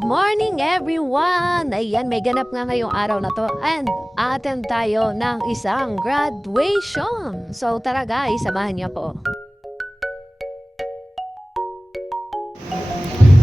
morning everyone! Ayan, may ganap nga ngayong araw na to and attend tayo ng isang graduation. So tara guys, samahan niyo po.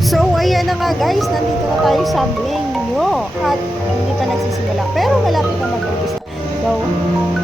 So, ayan na nga guys, nandito na tayo sa venue at hindi pa nagsisimula. Pero malapit na mag-umpisa. So,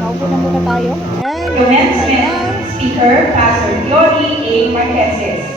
maupo na muna tayo. And, Commencement Speaker, Pastor Yori A. Marqueses.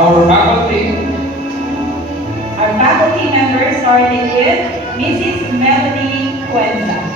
Our faculty, Our faculty members starting with Mrs. Melanie Cuenza.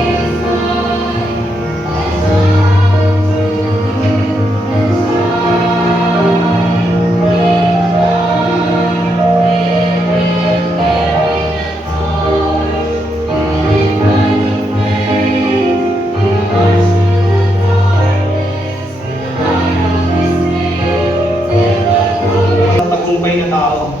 Tagumpay na tao.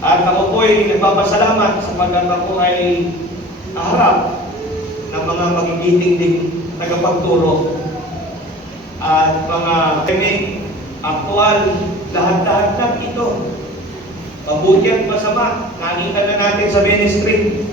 At ako po ay nagpapasalamat sapagkat ako ay naharap ng mga magigiting ding tagapagturo at mga timing, aktual, lahat-lahat ng ito. Mabuti at masama, nakita na natin sa ministry.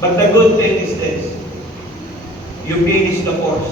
But the good thing is this, you finish the course.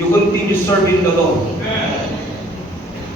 You continue serving the Lord.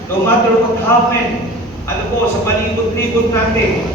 No matter what happened, ano po, sa palikod-likod natin,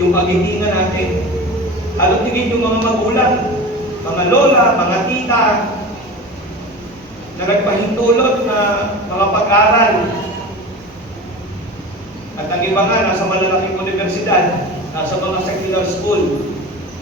yung pagitingan natin, tingin yung mga magulang, mga lola, mga tita, na nagpahintulot na mga pag-aral. At ang iba nga, nasa malalaking universidad, nasa mga secular school,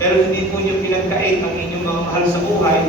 pero hindi po niyo pinagkait ang inyong mga mahal sa buhay,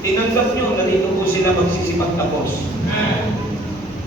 tinanggap niyo na dito po sila magsisipagtapos.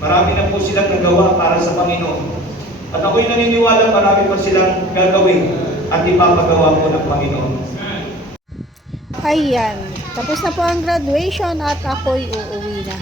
Marami na po silang nagawa para sa Panginoon. At ako'y naniniwala marami pa silang gagawin at ipapagawa po ng Panginoon. ayan. Tapos na po ang graduation at ako'y uuwi na.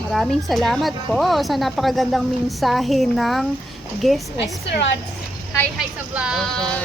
Maraming salamat po sa napakagandang mensahe ng guest Ay, Sir Rod. Hi, hi sa vlog.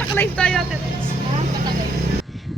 Takalive tayo ate.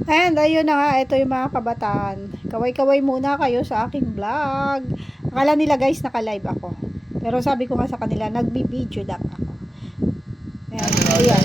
And ayun na nga, ito yung mga kabataan. Kaway-kaway muna kayo sa aking vlog. Akala nila guys, naka-live ako. Pero sabi ko nga sa kanila, nagbi-video lang ako. Ayan, ayan.